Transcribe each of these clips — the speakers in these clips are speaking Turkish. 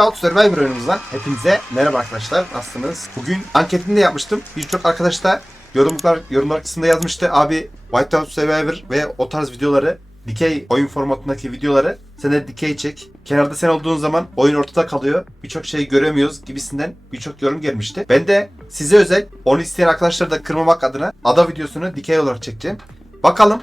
Wipeout Survivor oyunumuzdan hepinize merhaba arkadaşlar. Nasılsınız? Bugün anketini de yapmıştım. Birçok arkadaş da yorumlar, yorumlar kısmında yazmıştı. Abi Wipeout Survivor ve o tarz videoları dikey oyun formatındaki videoları sen de dikey çek. Kenarda sen olduğun zaman oyun ortada kalıyor. Birçok şey göremiyoruz gibisinden birçok yorum gelmişti. Ben de size özel onu isteyen arkadaşları da kırmamak adına ada videosunu dikey olarak çekeceğim. Bakalım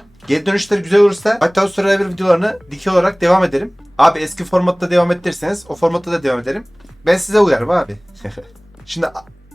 geri dönüşler güzel olursa Whitehouse Survivor videolarını dikey olarak devam ederim. Abi eski formatta devam ettirirseniz o formatta da devam ederim. Ben size uyarım abi. Şimdi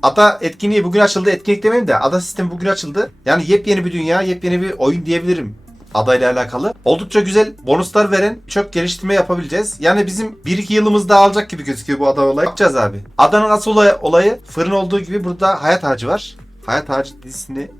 ada etkinliği bugün açıldı. Etkinlik demeyeyim de ada sistemi bugün açıldı. Yani yepyeni bir dünya, yepyeni bir oyun diyebilirim adayla alakalı. Oldukça güzel bonuslar veren çok geliştirme yapabileceğiz. Yani bizim 1-2 yılımız daha alacak gibi gözüküyor bu ada olayı. Bakacağız abi. Adanın asıl olayı, olayı fırın olduğu gibi burada hayat ağacı var. Hayat ağacı dizisini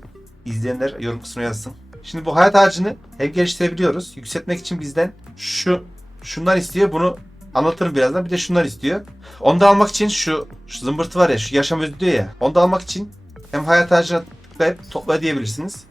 izleyenler yorum kısmına yazsın. Şimdi bu hayat ağacını hem geliştirebiliyoruz. Yükseltmek için bizden şu şunlar istiyor. Bunu anlatırım birazdan. Bir de şunlar istiyor. Onu da almak için şu, şu zımbırtı var ya şu yaşam özü ya. Onu da almak için hem hayat ağacına tıklayıp topla diyebilirsiniz.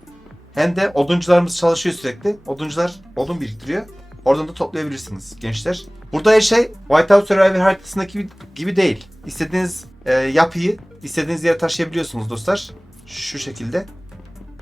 Hem de oduncularımız çalışıyor sürekli. Oduncular odun biriktiriyor. Oradan da toplayabilirsiniz gençler. Burada her şey Whiteout Survivor haritasındaki gibi- değil. İstediğiniz e, yapıyı istediğiniz yere taşıyabiliyorsunuz dostlar. Şu şekilde.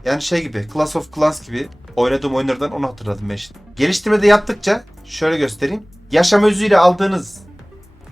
Yani şey gibi Clash of Clans gibi oynadığım oyunlardan onu hatırladım ben şimdi. Geliştirmede yaptıkça şöyle göstereyim. Yaşam özüyle aldığınız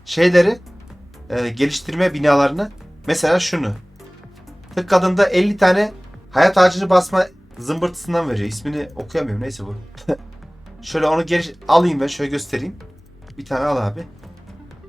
şeyleri e, geliştirme binalarını mesela şunu tıkladığında 50 tane hayat ağacını basma zımbırtısından veriyor. İsmini okuyamıyorum neyse bu. şöyle onu geri alayım ben şöyle göstereyim. Bir tane al abi.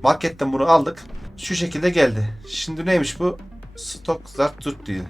Marketten bunu aldık. Şu şekilde geldi. Şimdi neymiş bu? Stok zart tut diyor.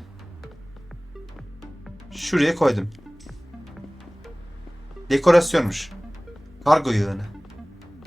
Şuraya koydum. Dekorasyonmuş. Kargo yığını.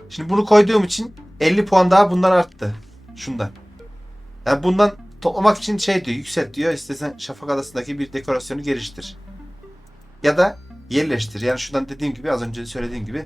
Şimdi bunu koyduğum için 50 puan daha bundan arttı. Şundan. Yani bundan toplamak için şey diyor, yükselt diyor. İstesen Şafak Adası'ndaki bir dekorasyonu geliştir. Ya da yerleştir. Yani şuradan dediğim gibi az önce söylediğim gibi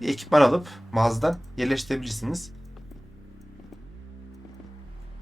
bir ekipman alıp mağazadan yerleştirebilirsiniz.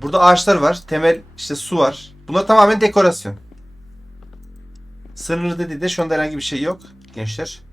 Burada ağaçlar var. Temel işte su var. Bunlar tamamen dekorasyon. Sınırlı dediği de şu anda herhangi bir şey yok gençler.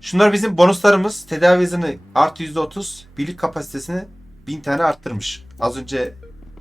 Şunlar bizim bonuslarımız. Tedavi hızını artı %30, birlik kapasitesini 1000 tane arttırmış. Az önce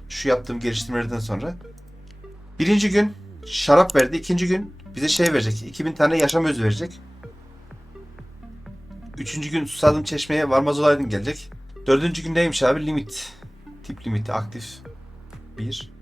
şu yaptığım geliştirmelerden sonra. Birinci gün şarap verdi. ikinci gün bize şey verecek. 2000 tane yaşam özü verecek. Üçüncü gün susadım çeşmeye varmaz olaydın gelecek. Dördüncü gün neymiş abi? Limit. Tip limiti aktif. 1.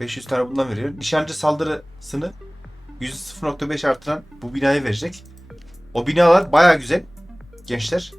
500 tane bundan veriyor. Nişancı saldırısını %0.5 artıran bu binayı verecek. O binalar baya güzel. Gençler.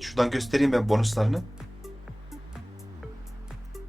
Şuradan göstereyim ben bonuslarını.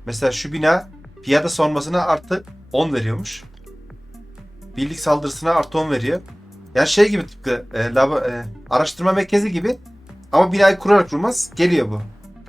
Mesela şu bina piyade savunmasına artı 10 veriyormuş. Birlik saldırısına artı 10 veriyor. Yani şey gibi tıpkı e, laba, e, araştırma merkezi gibi ama binayı kurarak kurmaz geliyor bu.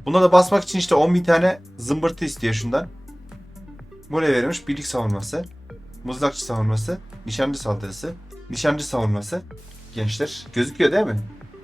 Buna da basmak için işte 10 bin tane zımbırtı istiyor şundan. Bu ne vermiş? Birlik savunması, mızrakçı savunması, nişancı saldırısı, nişancı savunması. Gençler gözüküyor değil mi?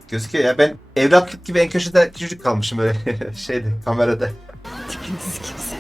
Gözüküyor ya ben evlatlık gibi en köşede küçücük kalmışım böyle şeyde kamerada. Tipiniz kimse.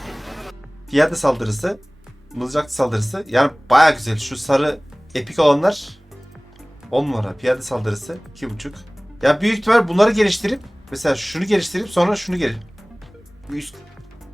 Piyade saldırısı, mızrakçı saldırısı. Yani baya güzel. Şu sarı epik olanlar 10 numara. Piyade saldırısı 2.5. Ya büyük ihtimal bunları geliştirip mesela şunu geliştirip sonra şunu gel bir üst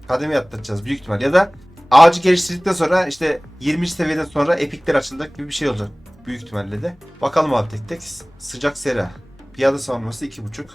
kademe atlatacağız büyük ihtimal. Ya da ağacı geliştirdikten sonra işte 20. seviyeden sonra epikler açılacak gibi bir şey olacak. Büyük ihtimalle de. Bakalım abi tek tek. Sıcak sera. Piyade savunması 2.5.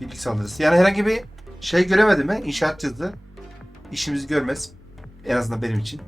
Birlik saldırısı. Yani herhangi bir şey göremedim ben. İnşaatçıydı. İşimizi görmez. En azından benim için.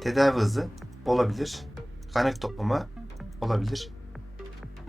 Tedavi hızı olabilir. Kaynak toplama olabilir.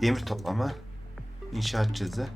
Demir toplama. İnşaatçı hızı.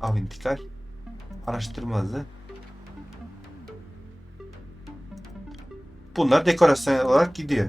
Av intikal. Araştırma hızı. Bunlar dekorasyon olarak gidiyor.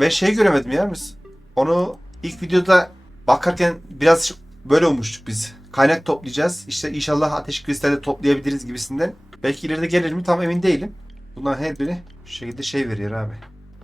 Ben şey göremedim ya biz. Onu ilk videoda bakarken biraz böyle olmuştuk biz. Kaynak toplayacağız. İşte inşallah ateş kristali toplayabiliriz gibisinden. Belki ileride gelir mi tam emin değilim. Bunlar her biri şu şekilde şey veriyor abi.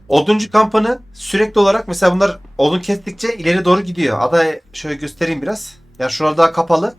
Oduncu kampını sürekli olarak mesela bunlar odun kestikçe ileri doğru gidiyor. Adayı şöyle göstereyim biraz. Yani şurada daha kapalı.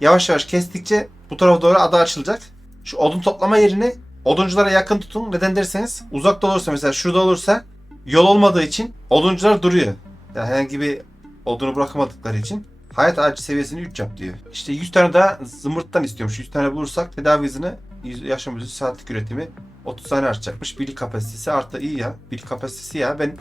Yavaş yavaş kestikçe bu tarafa doğru ada açılacak. Şu odun toplama yerini odunculara yakın tutun. Neden derseniz uzakta olursa mesela şurada olursa yol olmadığı için oduncular duruyor. Yani herhangi bir odunu bırakamadıkları için hayat ağacı seviyesini 3 yap diyor. İşte 100 tane daha zımbırttan istiyormuş. 100 tane bulursak tedavi hızını yüz- yaşam hızı saatlik üretimi 30 tane artacakmış. Birlik kapasitesi arttı iyi ya. Birlik kapasitesi ya. Ben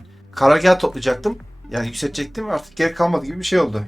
karargah toplayacaktım. Yani yükseltecektim artık geri kalmadı gibi bir şey oldu.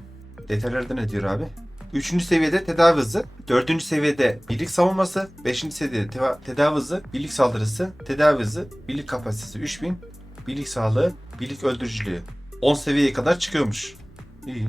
Detaylarda ne diyor abi? Üçüncü seviyede tedavi hızı, dördüncü seviyede birlik savunması, beşinci seviyede teva- tedavi hızı, birlik saldırısı, tedavi hızı, birlik kapasitesi 3000, birlik sağlığı, birlik öldürücülüğü. 10 seviyeye kadar çıkıyormuş. İyi.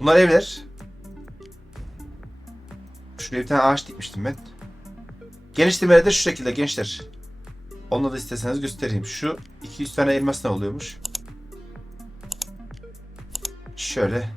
Bunlar evler. Şuraya bir tane ağaç dikmiştim ben. Genişlemeleri de şu şekilde gençler. Onu da isteseniz göstereyim. Şu 200 tane elmas ne oluyormuş? Şöyle.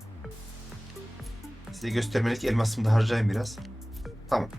Size göstermelik elmasımı da harcayayım biraz. Tamam.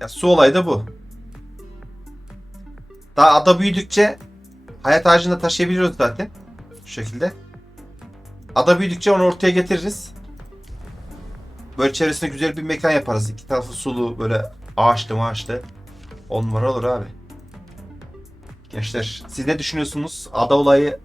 Ya su olayı da bu. Daha ada büyüdükçe hayat ağacını da taşıyabiliyoruz zaten. Şu şekilde. Ada büyüdükçe onu ortaya getiririz. Böyle çevresine güzel bir mekan yaparız. İki tarafı sulu böyle ağaçlı maaşlı. On numara olur abi. Gençler siz ne düşünüyorsunuz? Ada olayı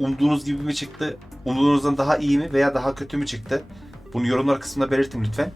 umduğunuz gibi mi çıktı? Umduğunuzdan daha iyi mi veya daha kötü mü çıktı? Bunu yorumlar kısmında belirtin lütfen.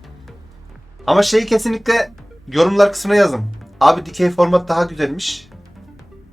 Ama şeyi kesinlikle yorumlar kısmına yazın. Abi dikey format daha güzelmiş.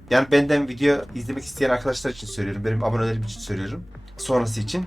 Yani benden video izlemek isteyen arkadaşlar için söylüyorum. Benim abonelerim için söylüyorum. Sonrası için.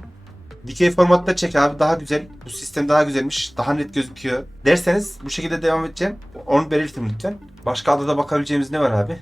Dikey formatta çek abi daha güzel. Bu sistem daha güzelmiş. Daha net gözüküyor. Derseniz bu şekilde devam edeceğim. Onu belirtin lütfen. Başka adada bakabileceğimiz ne var abi?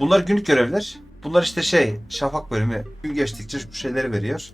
Bunlar günlük görevler. Bunlar işte şey şafak bölümü. Gün geçtikçe bu şeyleri veriyor.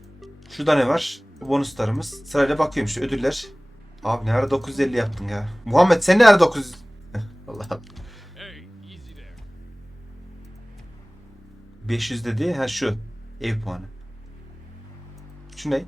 Şurada ne var? Bonuslarımız. Sırayla bakıyorum işte ödüller. Abi ne ara 950 yaptın ya. Muhammed sen ne ara 900... Allah. Hey, easy there. 500 dedi. Ha şu. Ev puanı. Şu ne?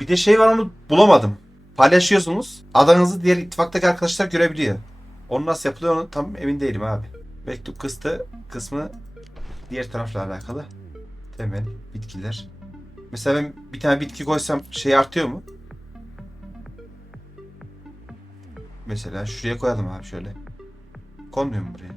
Bir de şey var onu bulamadım. Paylaşıyorsunuz. Adanızı diğer ittifaktaki arkadaşlar görebiliyor. Onu nasıl yapılıyor onu tam emin değilim abi. Mektup kıstı kısmı diğer tarafla alakalı. Temel, bitkiler. Mesela ben bir tane bitki koysam şey artıyor mu? Mesela şuraya koyalım abi şöyle. Konmuyor mu buraya?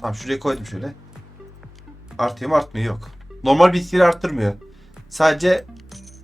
Tamam şuraya koydum şöyle. Artıyor mu artmıyor yok. Normal bitkileri arttırmıyor. Sadece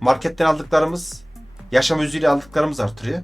marketten aldıklarımız yaşam özüyle aldıklarımız artırıyor.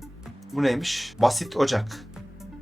Bu neymiş? Basit ocak.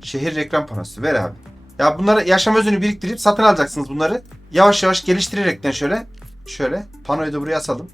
Şehir reklam panosu. Ver abi. Ya bunları yaşam özünü biriktirip satın alacaksınız bunları. Yavaş yavaş geliştirerekten şöyle. Şöyle. Panoyu da buraya asalım.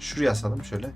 Şuraya asalım şöyle.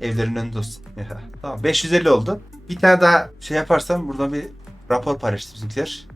Evlerin önünde olsun. Tamam 550 oldu. Bir tane daha şey yaparsam buradan bir rapor paylaştı bizimkiler.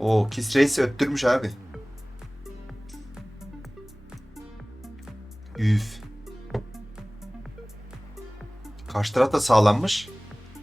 O Kiss Reis öttürmüş abi. Üf. Karşı taraf da sağlanmış.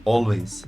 Always.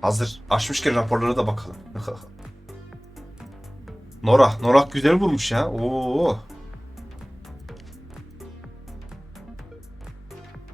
Hazır. Açmışken raporlara da bakalım. Nora. Nora güzel vurmuş ya. Oo.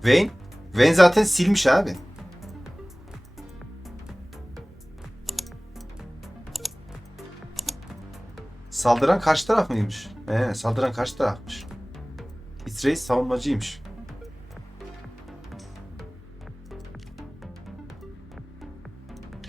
Vayne. Vayne zaten silmiş abi. Saldıran karşı taraf mıymış? He, saldıran karşı tarafmış. İsrail savunmacıymış.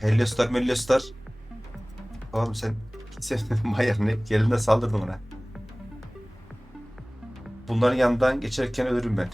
Heliostar, Meliostar. Oğlum sen sen manyak ne? Gelin de saldırdım ona. Bunların yanından geçerken ölürüm ben.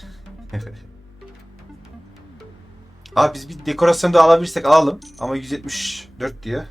Abi biz bir dekorasyon da alabilirsek alalım. Ama 174 diyor.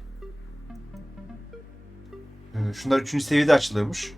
Ee, Şunlar 3. seviyede açılıyormuş.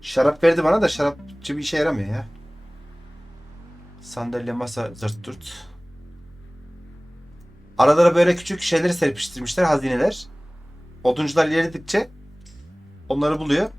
Şarap verdi bana da şarapçı bir işe yaramıyor ya. Sandalye, masa, zırt turt. Aralara böyle küçük şeyleri serpiştirmişler, hazineler. Oduncular ilerledikçe onları buluyor.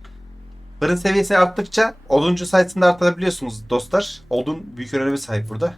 Fırın seviyesi arttıkça oduncu sayısını da arttırabiliyorsunuz dostlar. Odun büyük öneme sahip burada.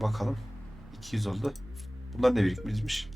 Bakalım. 200 oldu. Bunlar ne birikmiş?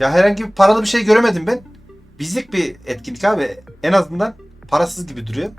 Ya herhangi bir paralı bir şey göremedim ben. Bizlik bir etkinlik abi. En azından parasız gibi duruyor.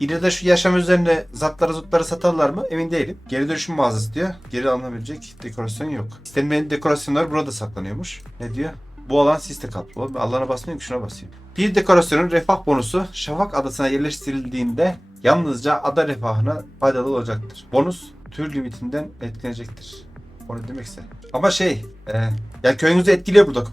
İleride şu yaşam üzerine zatları zutları satarlar mı emin değilim. Geri dönüşüm mağazası diyor. Geri alınabilecek dekorasyon yok. İstenmeyen dekorasyonlar burada saklanıyormuş. Ne diyor? Bu alan siste kaplı. Allah'ına basmıyorum şuna basayım. Bir dekorasyonun refah bonusu Şafak adasına yerleştirildiğinde yalnızca ada refahına faydalı olacaktır. Bonus tür limitinden etkilenecektir. O ne demekse. Ama şey, e, yani köyünüzü etkiliyor buradaki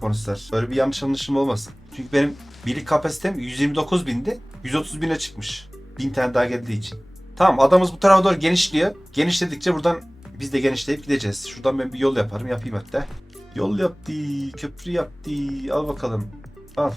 bonuslar. Böyle bir yanlış anlaşılma olmasın. Çünkü benim birlik kapasitem 129 bindi. 130 bine çıkmış. 1000 tane daha geldiği için. Tamam adamız bu tarafa doğru genişliyor. Genişledikçe buradan biz de genişleyip gideceğiz. Şuradan ben bir yol yaparım. Yapayım hatta. Yol yaptı. Köprü yaptı. Al bakalım. Al.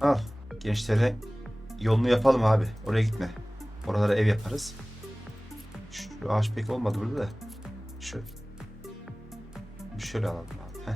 Al. Gençlere yolunu yapalım abi. Oraya gitme. Oralara ev yaparız. Şu ağaç pek olmadı burada da. Şu. Şöyle alalım. Heh.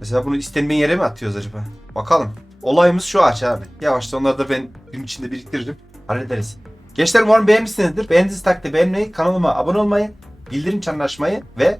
Mesela bunu istenmeyen yere mi atıyoruz acaba? Bakalım. Olayımız şu ağaç abi. Yavaştan onları da ben gün içinde biriktiririm. Hallederiz. Gençler umarım beğenmişsinizdir. Beğendiğiniz takdirde beğenmeyi, kanalıma abone olmayı, bildirim çanını açmayı ve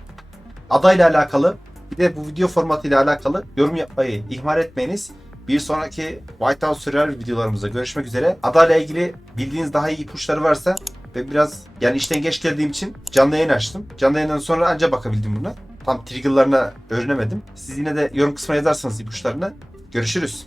adayla alakalı bir de bu video formatıyla alakalı yorum yapmayı ihmal etmeyiniz. Bir sonraki White House Survival videolarımızda görüşmek üzere. Adayla ilgili bildiğiniz daha iyi ipuçları varsa ben biraz yani işten geç geldiğim için canlı yayın açtım. Canlı yayından sonra anca bakabildim buna. Tam triggerlarına öğrenemedim. Siz yine de yorum kısmına yazarsanız ipuçlarını. Görüşürüz.